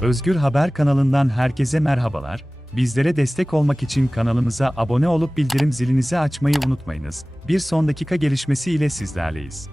Özgür Haber kanalından herkese merhabalar. Bizlere destek olmak için kanalımıza abone olup bildirim zilinizi açmayı unutmayınız. Bir son dakika gelişmesi ile sizlerleyiz.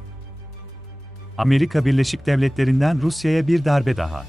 Amerika Birleşik Devletleri'nden Rusya'ya bir darbe daha.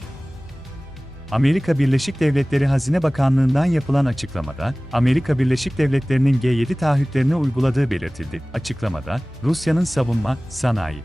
Amerika Birleşik Devletleri Hazine Bakanlığı'ndan yapılan açıklamada, Amerika Birleşik Devletleri'nin G7 taahhütlerini uyguladığı belirtildi. Açıklamada, Rusya'nın savunma, sanayi,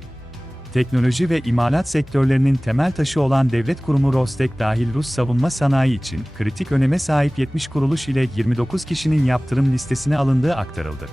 teknoloji ve imalat sektörlerinin temel taşı olan devlet kurumu Rostek dahil Rus savunma sanayi için kritik öneme sahip 70 kuruluş ile 29 kişinin yaptırım listesine alındığı aktarıldı.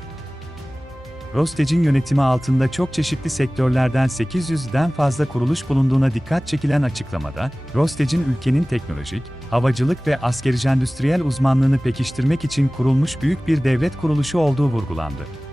Rostec'in yönetimi altında çok çeşitli sektörlerden 800'den fazla kuruluş bulunduğuna dikkat çekilen açıklamada, Rostec'in ülkenin teknolojik, havacılık ve askeri endüstriyel uzmanlığını pekiştirmek için kurulmuş büyük bir devlet kuruluşu olduğu vurgulandı.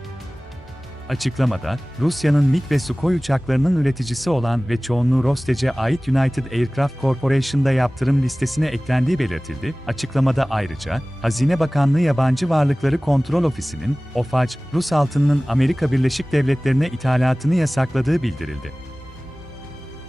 Açıklamada, Rusya'nın MiG ve Sukhoi uçaklarının üreticisi olan ve çoğunluğu Rostec'e ait United Aircraft Corporation'da yaptırım listesine eklendiği belirtildi. Açıklamada ayrıca, Hazine Bakanlığı Yabancı Varlıkları Kontrol Ofisi'nin, OFAC, Rus altınının Amerika Birleşik Devletleri'ne ithalatını yasakladığı bildirildi.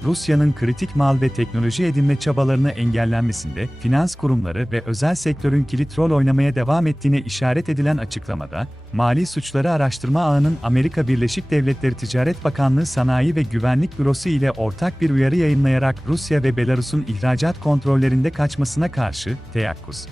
Rusya'nın kritik mal ve teknoloji edinme çabalarını engellenmesinde finans kurumları ve özel sektörün kilit rol oynamaya devam ettiğine işaret edilen açıklamada, Mali Suçları Araştırma Ağı'nın Amerika Birleşik Devletleri Ticaret Bakanlığı Sanayi ve Güvenlik Bürosu ile ortak bir uyarı yayınlayarak Rusya ve Belarus'un ihracat kontrollerinde kaçmasına karşı teyakkuz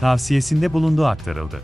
tavsiyesinde bulunduğu aktarıldı.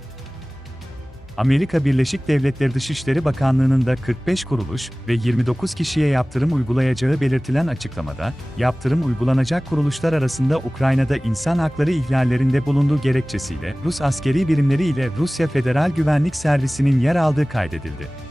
Amerika Birleşik Devletleri Dışişleri Bakanlığı'nın da 45 kuruluş ve 29 kişiye yaptırım uygulayacağı belirtilen açıklamada, yaptırım uygulanacak kuruluşlar arasında Ukrayna'da insan hakları ihlallerinde bulunduğu gerekçesiyle Rus askeri birimleri ile Rusya Federal Güvenlik Servisi'nin yer aldığı kaydedildi.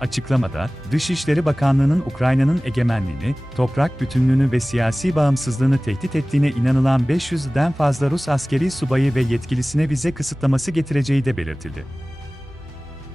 Açıklamada, Dışişleri Bakanlığı'nın Ukrayna'nın egemenliğini, toprak bütünlüğünü ve siyasi bağımsızlığını tehdit ettiğine inanılan 500'den fazla Rus askeri subayı ve yetkilisine vize kısıtlaması getireceği de belirtildi.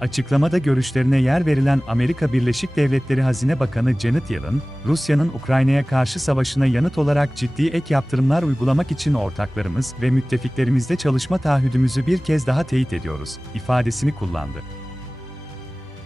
Açıklamada görüşlerine yer verilen Amerika Birleşik Devletleri Hazine Bakanı Janet Yellen, Rusya'nın Ukrayna'ya karşı savaşına yanıt olarak ciddi ek yaptırımlar uygulamak için ortaklarımız ve müttefiklerimizle çalışma taahhüdümüzü bir kez daha teyit ediyoruz, ifadesini kullandı.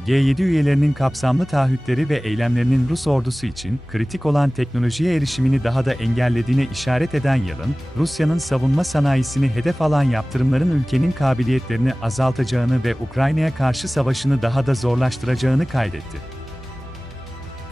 G7 üyelerinin kapsamlı taahhütleri ve eylemlerinin Rus ordusu için kritik olan teknolojiye erişimini daha da engellediğine işaret eden Yalın, Rusya'nın savunma sanayisini hedef alan yaptırımların ülkenin kabiliyetlerini azaltacağını ve Ukrayna'ya karşı savaşını daha da zorlaştıracağını kaydetti.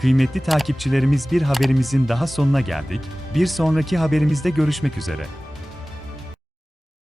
Kıymetli takipçilerimiz bir haberimizin daha sonuna geldik. Bir sonraki haberimizde görüşmek üzere.